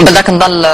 بدك نضل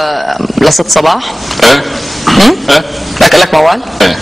لست صباح؟ إيه؟ إيه؟ بدك لك موال؟ إيه.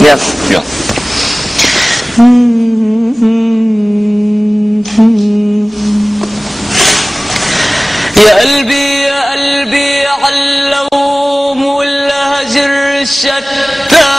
يلا. يلا. يا قلبي يا قلبي علوم والهجر شتى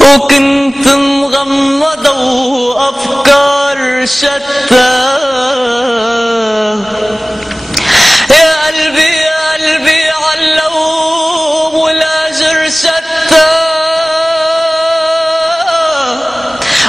وكنت مغمضة وأفكار شتى.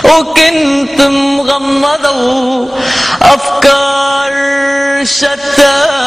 وكنت مغمضة وأفكار شتى.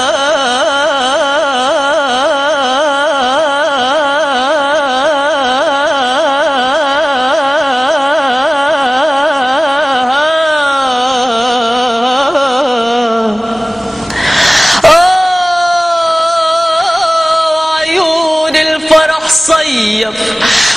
عيون الفرح صيف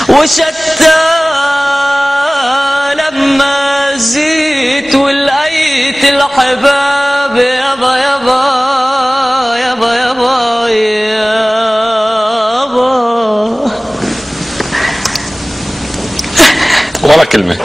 وشتى. زيت ولقيت الحباب يابا يابا يابا يابا يابا. ولا كلمة.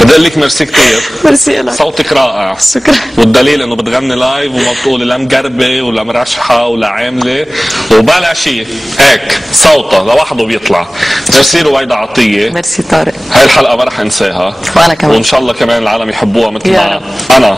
بدي أقول لك ميرسي كثير ميرسي لك صوتك رائع. شكرا. والدليل إنه بتغني live وما بتقولي لا مقربة ولا مرشحة ولا عاملة. وبلا شيء. هيك صوتها لوحده بيطلع. ميرسي رويدا عطية. ميرسي طارق. هاي الحلقة ما رح أنساها. وأنا كمان. وإن شاء الله كمان العالم يحبوها مثل ما. أنا